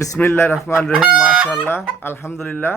বিসমিল্লাহ রহমান রহিম মাশাল্লাহ আলহামদুলিল্লাহ,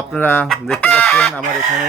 আপনারা দেখতে পাচ্ছেন আমার এখানে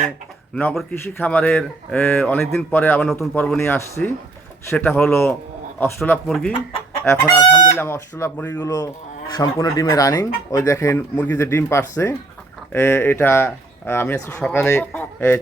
নগর কৃষি খামারের অনেকদিন পরে আবার নতুন পর্ব নিয়ে আসছি। সেটা হলো অষ্টলাভ মুরগি। এখন আলহামদুলিল্লাহ আমার অষ্টলাভ মুরগিগুলো সম্পূর্ণ ডিমে রানিং। ওই দেখেন মুরগি যে ডিম পারছে এটা আমি আজকে সকালে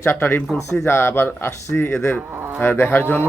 চারটা ডিম তুলছি, যা আবার আসছি এদের দেখার জন্য।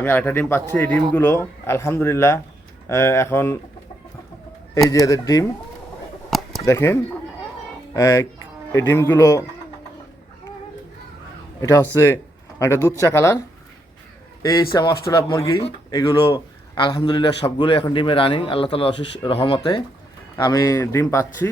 আমি আরেকটা ডিম পাচ্ছি। এই ডিমগুলো আলহামদুলিল্লাহ এখন এই যে এদের ডিম, দেখেন এই ডিমগুলো, এটা হচ্ছে একটা দুধ চা কালার। এই হচ্ছে অষ্টলাভ মুরগি, এগুলো আলহামদুলিল্লাহ সবগুলো এখন ডিমে রানিং আল্লাহ তালা অশেষ রহমতে আমি ডিম পাচ্ছি।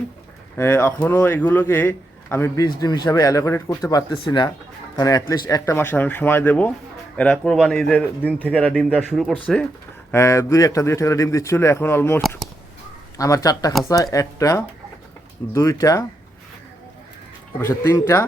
এখনও এগুলোকে আমি বীজ ডিম হিসাবে অ্যালোকেটেড করতে পারতেছি না, কারণ অ্যাটলিস্ট একটা মাস আমি সময় দেবো। এরা কোরবানি ঈদের দিন থেকে এরা ডিম দেওয়া শুরু করছে। দুই একটা দুই একটা ডিম দিচ্ছিল, এখন অলমোস্ট আমার চারটা খাঁচা, একটা, দুইটা এবার তিনটা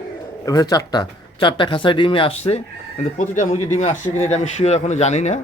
এবার চারটা। চারটা খাঁচায় ডিমে আসছে, কিন্তু প্রতিটা মুরগি ডিমে আসছে কিনা এটা আমি শিওর এখনও জানি না।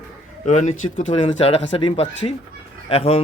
এবার নিশ্চিত করতে পারি কিন্তু চারটা খাঁচা ডিম পাচ্ছি। এখন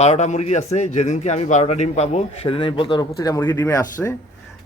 বারোটা মুরগি আছে, যেদিনকে আমি বারোটা ডিম পাবো, সেদিন আমি বলতে পারব প্রতিটা মুরগি ডিমে আসছে।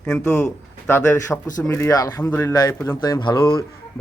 কিন্তু তাদের সব কিছু মিলিয়ে আলহামদুলিল্লাহ এ পর্যন্ত আমি ভালো,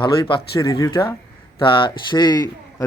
ভালোই পাচ্ছি রিভিউটা তা সেই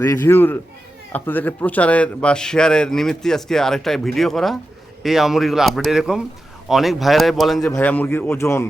রিভিউর আপনাদেরকে প্রচারের বা শেয়ারের নিমিত্তে আজকে আরেকটাই ভিডিও করা। এই মুরগিগুলো আপডেট এরকম। অনেক ভাইয়ারাই বলেন যে, ভাইয়া, মুরগির ওজন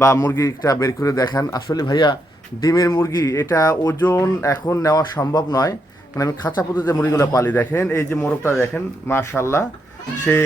বা মুরগিটা বের করে দেখান। আসলে ভাইয়া, ডিমের মুরগি, এটা ওজন এখন নেওয়া সম্ভব নয়। মানে আমি খাঁচা যে মুরগিগুলো পালি, দেখেন, এই যে মোরগটা দেখেন মাশাল্লাহ সে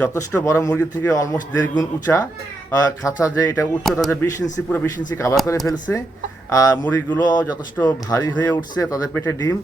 যথেষ্ট বড় মুরগির থেকে অলমোস্ট দেড় গুণ উঁচা খাঁচা যে এটা উচ্চতা যে বিশ ইঞ্চি, পুরো বিশ ইঞ্চি কাভার করে ফেলছে। আর মুরগিগুলো যথেষ্ট ভারী হয়ে উঠছে, তাদের পেটে ডিম।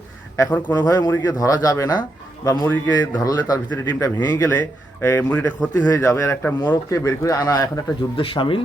এখন কোনোভাবে মুরগিকে ধরা যাবে না, বা মুরগিকে ধরলে তার ভিতরে ডিমটা ভেঙে গেলে মুরগিটা ক্ষতি হয়ে যাবে। আর একটা মোরগকে বের করে আনা, এখন একটা যুদ্ধের সামিল।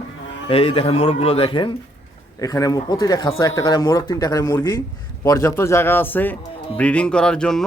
এই দেখেন মোরগগুলো দেখেন। এখানে প্রতিটা খাঁচা একটা করে মোরগ, তিনটা করে মুরগি। পর্যাপ্ত জায়গা আছে। ব্রিডিং করার জন্য।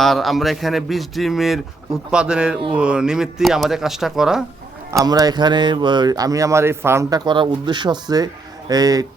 আর আমরা এখানে বীজ ডিমের উৎপাদনের নিমিত্তেই আমাদের কাজটা করা। আমরা এখানে আমি আমার এই ফার্মটা করার উদ্দেশ্য হচ্ছে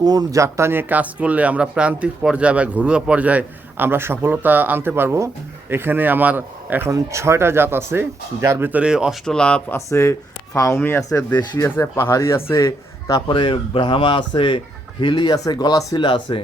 কোন জাতটা নিয়ে কাজ করলে আমরা প্রান্তিক পর্যায়ে বা ঘরোয়া পর্যায়ে আমরা সফলতা আনতে পারব। এখানে আমার এখন ছয়টা জাত আছে, যার ভিতরে অষ্টলাভ আছে, ফাউমি আছে, দেশি আছে, পাহাড়ি আছে, তারপরে ব্রাহ্মা আছে, হিলি আছে, গলাশিলা আছে।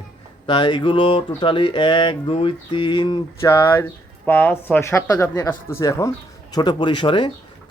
তা এগুলো টোটালি এক, দুই, তিন, চার, পাঁচ, ছয়, সাতটা জাত নিয়ে কাজ করতেছি এখন, ছোট পরিসরে।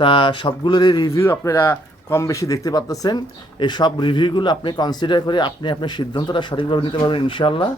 তা সবগুলোরই রিভিউ আপনারা কম বেশি দেখতে পাচ্তেছেন এই সব রিভিউগুলো আপনি কনসিডার করে আপনি আপনার সিদ্ধান্তটা সঠিকভাবে নিতে পারবেন ইনশাল্লাহ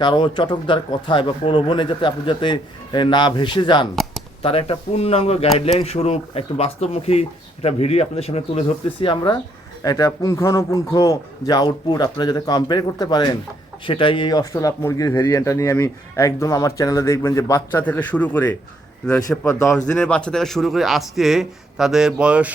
কারও চটকদার কথায় বা প্রলোভনে যাতে আপনি যাতে না ভেসে যান, তার একটা পূর্ণাঙ্গ গাইডলাইন স্বরূপ, একটা বাস্তবমুখী একটা ভিডিও আপনাদের সামনে তুলে ধরতেছি আমরা। একটা পুঙ্খানুপুঙ্খ যে আউটপুট আপনারা যাতে কম্পেয়ার করতে পারেন, সেটাই এই অষ্টলাভ মুরগির ভেরিয়েন্টটা নিয়ে আমি একদম আমার চ্যানেলে দেখবেন যে বাচ্চা থেকে শুরু করে, সে দশ দিনের বাচ্চা থেকে শুরু করে আজকে তাদের বয়স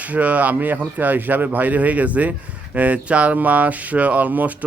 আমি এখন হিসাবে বাইরে হয়ে গেছে চার মাস অলমোস্ট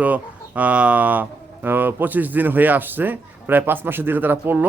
পঁচিশ দিন হয়ে আসছে, প্রায় পাঁচ মাসের দিকে তারা পড়ল।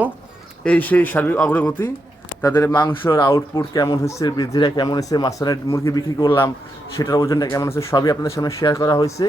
এই সেই সার্বিক অগ্রগতি তাদের মাংসর আউটপুট কেমন হচ্ছে বৃদ্ধিরা কেমন হচ্ছে মাছানের মুরগি বিক্রি করলাম, সেটার ওজনটা কেমন হচ্ছে, সবই আপনাদের সামনে শেয়ার করা হয়েছে।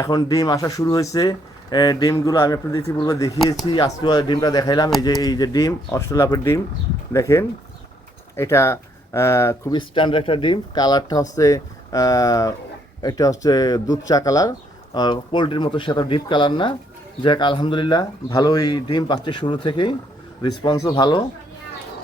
এখন ডিম আসা শুরু হয়েছে। ডিমগুলো আমি আপনাদের ইতিপূর্বে দেখিয়েছি, আজকেও ডিমটা দেখাইলাম, এই যে এই যে ডিম অস্ট্রেলাপের ডিম, দেখেন। এটা খুবই স্ট্যান্ডার্ড একটা ডিম কালারটা হচ্ছে এটা হচ্ছে দুধ চা কালার পোলট্রির মতো সেটা ডিপ কালার না। যাক, আলহামদুলিল্লাহ, ভালোই ডিম পাচ্ছে শুরু থেকেই রেসপন্সও ভালো।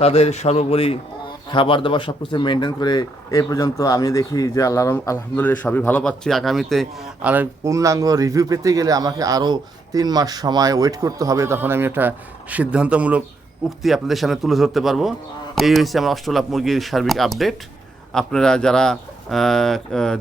তাদের সর্বোপরি খাবার দাবার সব কিছু মেনটেন করে এই পর্যন্ত আমি দেখি যে আল্লাহ আলহামদুলিল্লাহ সবই ভালো পাচ্ছি। আগামীতে আর পূর্ণাঙ্গ রিভিউ পেতে গেলে আমাকে আরও তিন মাস সময় ওয়েট করতে হবে, তখন আমি একটা সিদ্ধান্তমূলক উক্তি আপনাদের সামনে তুলে ধরতে পারব। এই হয়েছে আমার অষ্টলাভ মুরগির সার্বিক আপডেট আপনারা যারা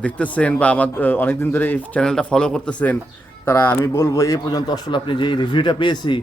দেখতেছেন বা আমার অনেক দিন ধরে এই চ্যানেলটা ফলো করতেছেন, তারা আমি বলব এই পর্যন্ত অষ্টলাভ আপনি যে রিভিউটা পেয়েছি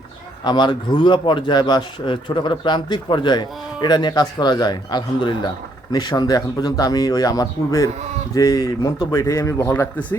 আমার ঘরুয়া পর্যায়ে বা ছোটোখাটো প্রান্তিক পর্যায়ে এটা নিয়ে কাজ করা যায়, আলহামদুলিল্লাহ। নিঃসন্দেহে এখন পর্যন্ত আমি ওই আমার পূর্বের যে মন্তব্য, এটাই আমি বহাল রাখতেছি।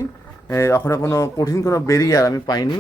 এখনও কোনো কঠিন কোনো বেরিয়ার আমি পাইনি।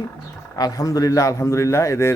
আলহামদুলিল্লাহ আলহামদুলিল্লাহ, এদের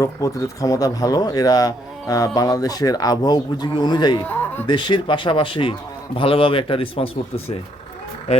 রোগ প্রতিরোধ ক্ষমতা ভালো। এরা বাংলাদেশের আবহাওয়া উপযোগী অনুযায়ী দেশের পাশাপাশি ভালোভাবে একটা রেসপন্স করতেছে।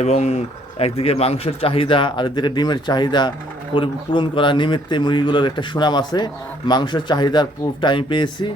এবং একদিকে মাংসের চাহিদা আর একদিকে ডিমের চাহিদা। পূরণ করার নিমিত্তে মুরগিগুলোর একটা সুনাম আছে। মাংসের চাহিদার প্রুফটা আমি পেয়েছি,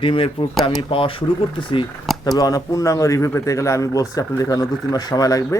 ডিমের প্রুফটা আমি পাওয়া শুরু করতেছি। তবে অনেক পূর্ণাঙ্গ রিভিউ পেতে গেলে আমি বলছি, আপনাদের এখানে দু তিন মাস সময় লাগবে।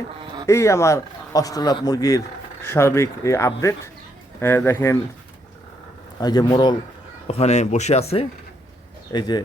এই আমার অষ্টলাভ মুরগির সার্বিক এই আপডেট দেখেন, এই যে মোরল ওখানে বসে আছে। এই যে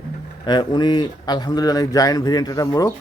উনি আলহামদুলিল্লাহ অনেক জায়েন্ট ভেরিয়েন্ট একটা মোরগ।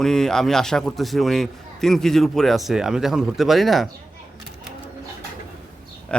উনি, আমি আশা করতেছি উনি তিন কেজির উপরে আছে। আমি তো এখন ধরতে পারি না।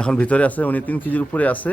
এখন ভিতরে আছে, উনি তিন কেজির উপরে আছে।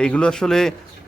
এইগুলো আসলে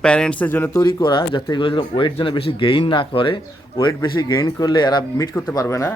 প্যারেন্টসের জন্য তৈরি করা, যাতে এগুলো যেন ওয়েট যেন বেশি গেইন না করে। ওয়েট বেশি গেইন করলে এরা মিট করতে পারবে না।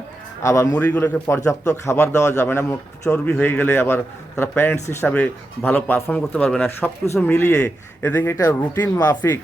আবার মুরগিগুলোকে পর্যাপ্ত খাবার দেওয়া যাবে না। চর্বি হয়ে গেলে আবার তারা প্যারেন্টস হিসাবে ভালো পারফর্ম করতে পারবে না। সব কিছু মিলিয়ে এদেরকে একটা রুটিন মাফিক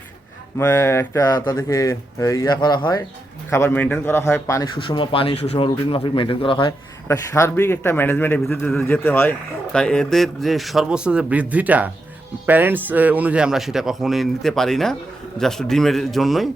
একটা তাদেরকে ইয়া করা হয়, খাবার মেনটেন করা হয়, পানি সুষম পানি সুষম রুটিন মাফিক মেনটেন করা হয়। একটা সার্বিক একটা ম্যানেজমেন্টের ভিত্তিতে যেতে হয়। তাই এদের যে সর্বোচ্চ যে বৃদ্ধিটা প্যারেন্টস অনুযায়ী আমরা সেটা কখনোই নিতে পারি না জাস্ট ডিমের জন্যই।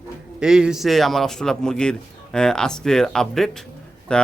এই হচ্ছে আমার অষ্টলাভ মুরগির আজকের আপডেট তা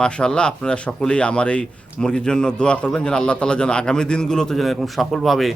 মাশাল্লাহ আপনারা সকলেই আমার এই মুরগির জন্য দোয়া করবেন, যেন আল্লাহ তালা যেন আগামী দিনগুলোতে যেন এরকম সফলভাবে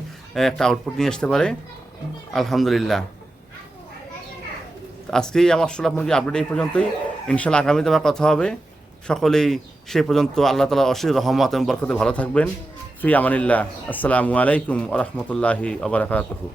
একটা আউটপুট নিয়ে আসতে পারে। আলহামদুলিল্লাহ। আজকেই আমার সোলাপ মুরগি আপডেট এই পর্যন্তই। ইনশাল্লাহ আগামীতে আমার কথা হবে। সকলেই সেই পর্যন্ত আল্লাহ তালা অশেষ রহমত এবং বরকতে ভালো থাকবেন। ফি আমানিল্লাহ। আসসালামু আলাইকুম আ রহমতুল্লাহি আবরাকাতহু